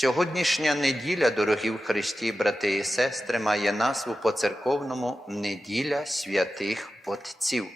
Сьогоднішня неділя, дорогі в Христі, брати і сестри, має назву по церковному неділя святих Отців,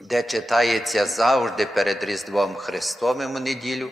де читається завжди перед Різдвом Христовим у неділю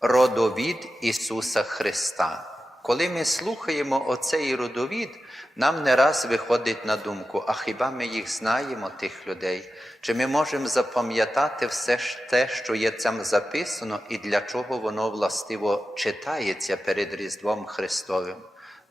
родовід Ісуса Христа. Коли ми слухаємо оцей родовід, нам не раз виходить на думку, а хіба ми їх знаємо, тих людей? Чи ми можемо запам'ятати все ж те, що є там записано, і для чого воно властиво читається перед Різдвом Христовим?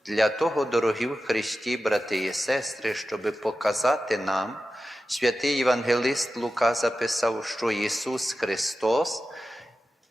Для того, дорогі в Христі, брати і сестри, щоб показати нам, святий Євангелист Лука записав, що Ісус Христос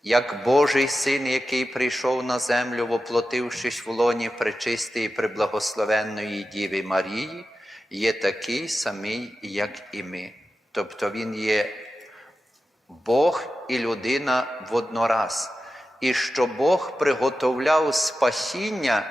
як Божий син, який прийшов на землю, воплотившись в лоні пречистої преблагословенної Діви Марії, є такий самий, як і ми. Тобто Він є Бог і людина воднораз. І що Бог приготовляв спасіння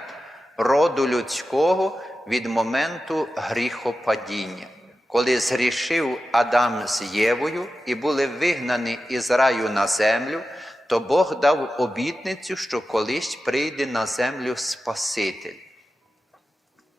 роду людського від моменту гріхопадіння, коли згрішив Адам з Євою і були вигнані із раю на землю, то Бог дав обітницю, що колись прийде на землю Спаситель.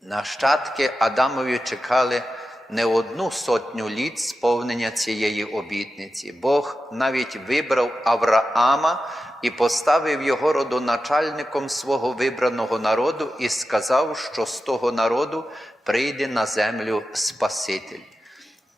Нащадки Адамові чекали не одну сотню літ сповнення цієї обітниці. Бог навіть вибрав Авраама і поставив його родоначальником свого вибраного народу і сказав, що з того народу прийде на землю Спаситель.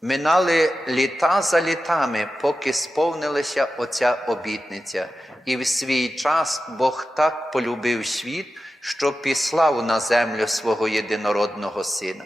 Минали літа за літами, поки сповнилася оця обітниця, і в свій час Бог так полюбив світ, що післав на землю свого єдинородного Сина.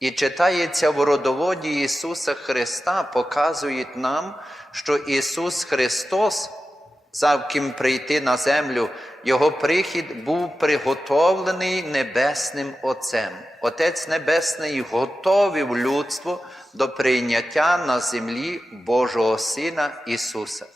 І читається в родоводі Ісуса Христа, показують нам, що Ісус Христос, завким прийти на землю, Його прихід був приготовлений Небесним Отцем. Отець Небесний готовив людство до прийняття на землі Божого Сина Ісуса.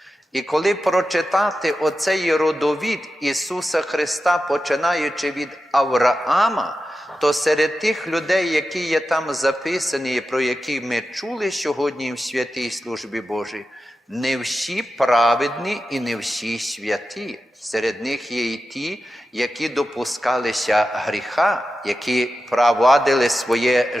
І коли прочитати оцей родовід Ісуса Христа, починаючи від Авраама, то серед тих людей, які є там записані, про які ми чули сьогодні в святій службі Божій, не всі праведні і не всі святі. Серед них є і ті, які допускалися гріха, які провадили своє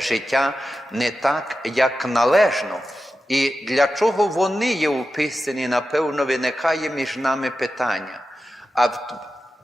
життя не так, як належно. І для чого вони є вписані, напевно, виникає між нами питання. А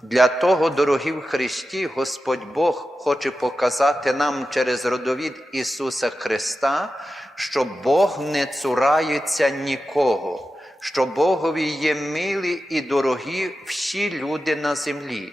для того, дорогі в Христі, Господь Бог хоче показати нам через родовід Ісуса Христа, що Бог не цурається нікого, що Богові є милі і дорогі всі люди на землі,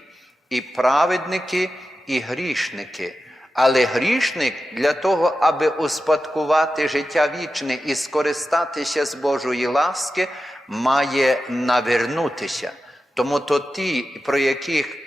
і праведники, і грішники. Але грішник для того, аби успадкувати життя вічне і скористатися з Божої ласки, має навернутися. Тому то ті, про яких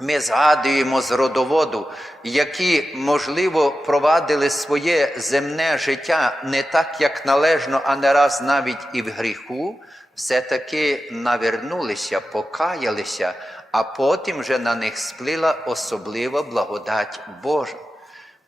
ми згадуємо з родоводу, які, можливо, провадили своє земне життя не так, як належно, а не раз навіть і в гріху, все-таки навернулися, покаялися, а потім вже на них сплила особлива благодать Божа.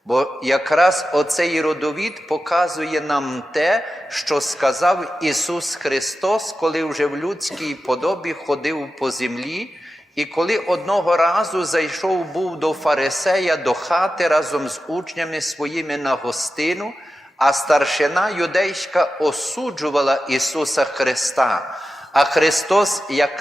Бо якраз оцей родовід показує нам те, що сказав Ісус Христос, коли вже в людській подобі ходив по землі, і коли одного разу зайшов був до Фарисея, до хати разом з учнями своїми на гостину, а старшина юдейська осуджувала Ісуса Христа. А Христос, як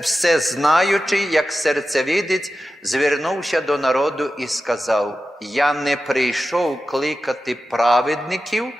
все знаючий, як серцевидець, звернувся до народу і сказав: Я не прийшов кликати праведників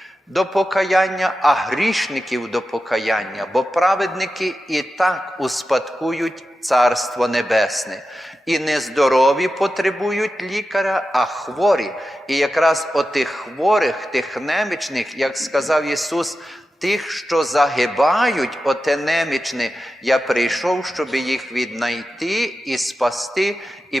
до покаяння, а грішників до покаяння, бо праведники і так успадкують Царство Небесне. І нездорові потребують лікаря, а хворі. І якраз отих хворих, тих немічних, як сказав Ісус, Тих, що загибають оте немічне, я прийшов, щоб їх віднайти і спасти, і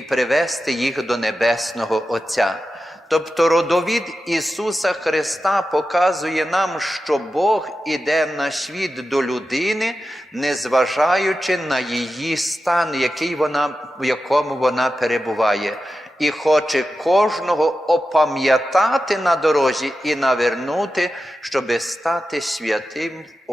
привести їх до Небесного Отця. Тобто родовід Ісуса Христа показує нам, що Бог іде на світ до людини, незважаючи на її стан, який вона, в якому вона перебуває і хоче кожного опам'ятати на дорозі і навернути, щоби стати святим в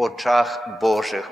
очах Божих.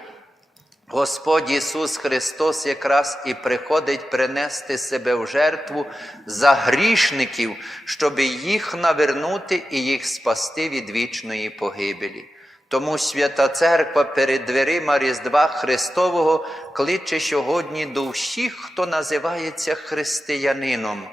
Господь Ісус Христос якраз і приходить принести себе в жертву за грішників, щоб їх навернути і їх спасти від вічної погибелі. Тому Свята Церква перед дверима Різдва Христового кличе сьогодні до всіх, хто називається християнином.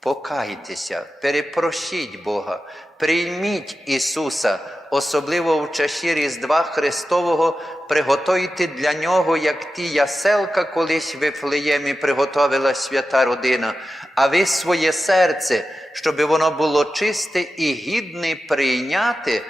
Покайтеся, перепросіть Бога, прийміть Ісуса, особливо в часі Різдва Христового, приготуйте для Нього, як ті яселка колись в Вифлеємі приготовила свята родина, а ви своє серце, щоб воно було чисте і гідне прийняти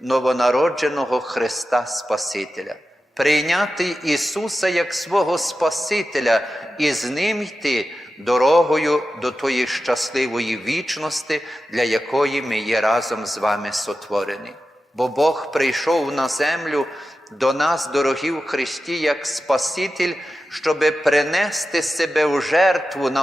новонародженого Христа Спасителя. Прийняти Ісуса як свого Спасителя і з Ним йти дорогою до тої щасливої вічності, для якої ми є разом з вами сотворені. Бо Бог прийшов на землю до нас, дорогі в Христі, як Спаситель, щоб принести себе в жертву на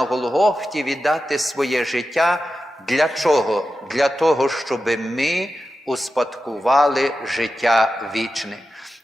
Голгофті, віддати своє життя. Для чого? Для того, щоб ми успадкували життя вічне.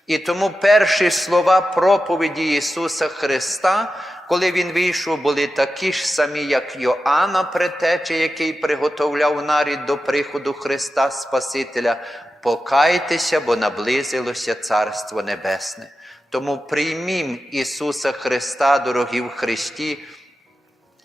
І тому перші слова проповіді Ісуса Христа, коли Він вийшов, були такі ж самі, як Йоанна Претече, який приготовляв нарід до приходу Христа Спасителя. Покайтеся, бо наблизилося Царство Небесне. Тому приймім Ісуса Христа, дорогі в Христі,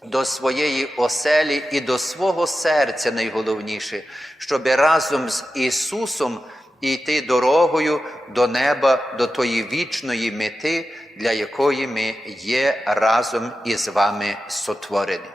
до своєї оселі і до свого серця найголовніше, щоб разом з Ісусом йти дорогою до неба, до тої вічної мети, для якої ми є разом із вами сотворені.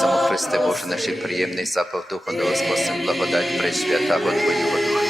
Тобі Христе Боже, наші приємний запах Духа до Спасим, благодать пресвята во Твоєго Духа.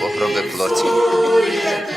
Бог роби плоті,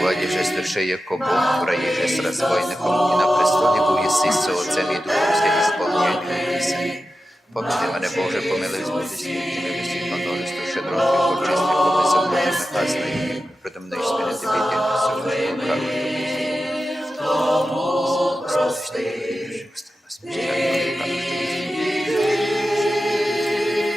владіже з душі, яко Бог, раїже з розбойником, і на престолі був єси з Отцем і Духом святим сповняння пісень. Помилуй мене, Боже, помилуй з Боже світі, милості, множество, щедро, очисти, коли забудемо казної, предо мною спини тобі, діти, сорочку, кару,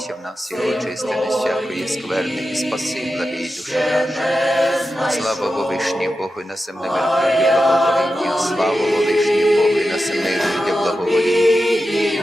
прийди, в нас, і очисти не всякої скверни, і спаси, благі душі наші. Слава Вовишній Богу, на землі мертві благовоління, слава Вовишній Богу, на земне життя благовоління.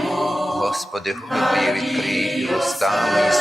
Господи, губи мої відкрий, і уста мої